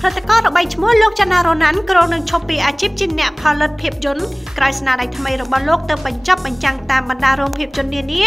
ផលិតករល្បីឈ្មោះលោកចនារ៉ូណាន់គ្រងនឹងឈប់ពីអាជីពជាអ្នកផលិតភាពយន្តក្រោយស្នាដៃថ្មីរបស់លោកទៅបញ្ចប់បញ្ចាំងតាមបណ្ដារោងភាពយន្តនានា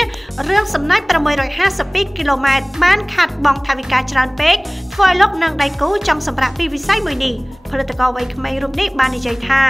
រឿងសំណាច់652គីឡូម៉ែត្របានខាត់បងថវិកាច្រើនពេកធ្វើឲ្យលោកនិងដៃគូចង់សម្រាប់ពីវិស័យមួយនេះ ផលិតករវ័យក្មេងរូបនេះបាននិយាយថា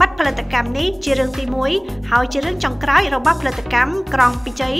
បាត់ផលិតកម្មនេះជារឿងទី1ហើយជារឿងចុងក្រោយរបស់ផលិតកម្មក្រងពីជ័យ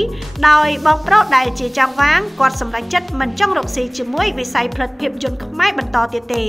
ដោយបងប្រុសដែលជាចង់វាងគាត់សម្រេចចិត្តមិនចង់រកស៊ីជាមួយវិស័យផលិតភាពយន្តខ្មែរបន្តទៀតទេ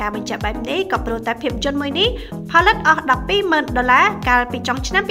ការបញ្ជាក់បែបនេះក៏ព្រោះតែភាពយន្តមួយនេះផលិតអស់120,000ដុល្លារកាលពីចុងឆ្នាំ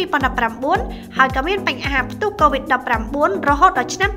2019ហើយក៏មានបញ្ហាផ្ទុះ COVID-19 រហូតដល់ឆ្នាំ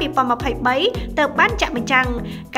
2023ទើបបានចាក់បញ្ចាំង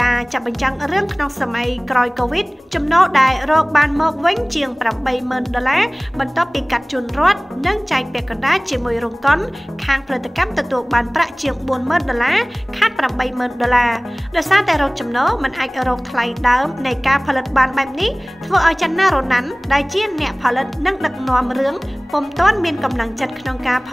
ការចាក់បញ្ចាំងរឿងក្នុងសម័យក្រោយ COVID ចំណូលដែលរកបានមកវិញជាង80,000ដុល្លារបន្ទាប់ពីកាត់ជូនរដ្ឋនិងចែកពាក់កណ្ដាលជាមួយរោងកុនខាងផលិតកម្មទទួលបានប្រាក់ជាង40,000ដុល្លារខាត់80,000ដុល្លារដោយសារតែរោគចំណូលមិនអាចរកថ្លៃដើមនៃការផលិតបានបែបនេះធ្វើឲ្យច័ន្ទណារ៉ូណាន់ដែលជាអ្នកផលិតនិងដឹកនាំរឿងពុំទាន់មានកម្លាំងចិត្តក្នុងការផ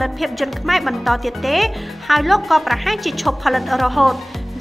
លិតភាពយន្តខ្មែរបន្តទៀតទេ ហើយលោកក៏ប្រហែលជាឈប់ផលិតរហូត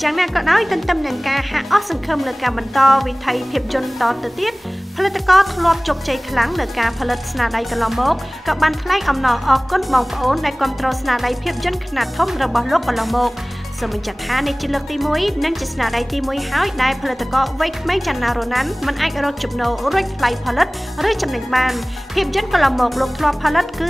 យ៉ាងណាក៏ដោយទន្ទឹមនឹងការហាក់អស់សង្ឃឹមលើការបន្តវិថីភាពយន្តតទៅទៀតផលិតករធ្លាប់ជោគជ័យខ្លាំងលើការផលិតស្នាដៃកន្លងមកក៏បានថ្លែងអំណរអគុណបងប្អូនដែលគ្រប់គ្រងស្នាដៃភាពយន្តខ្នាតធំរបស់លោកកន្លងមក សូមបញ្ជាក់ថានេះជាលើកទី1និងជាស្នាដៃទី1ហើយដែលផលិតករវ័យក្មេងចន្ទណារ៉ូណាន់មិនអាចរកចំណូលរួចថ្លៃផលិតឬចំណេញបានភាពយន្តកន្លងមកលោកធ្លាប់ផលិតគឺ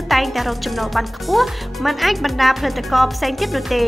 តែងតែរកចំណូលបានខ្ពស់មិនអាចបណ្ដាផលិតករផ្សេងទៀតនោះទេ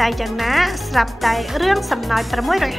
តែយ៉ាងណាស្រាប់តែរឿងសំណោច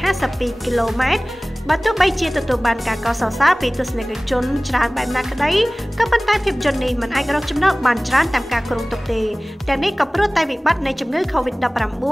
652គីឡូម៉ែត្រ បើទោះបីជាទទួលបានការកោតសរសើរពីទស្សនិកជនច្រើនបែបណាក្តីក៏ប៉ុន្តែភាពយន្តនេះមិនអាចរកចំណូលបានច្រើនតាមការគ្រោងទុកទេទាំងនេះក៏ព្រោះតែវិបត្តិនៃជំងឺ Covid-19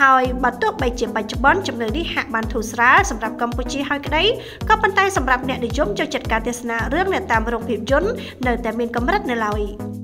ហើយបើទោះបីជាបច្ចុប្បន្នជំងឺនេះហាក់បានធូរស្រាលសម្រាប់កម្ពុជាហើយក្តីក៏ប៉ុន្តែសម្រាប់អ្នកនិយមចូលចិត្តការទស្សនារឿងនៅតាមរោងភាពយន្តនៅតែមានកម្រិតនៅឡើយ។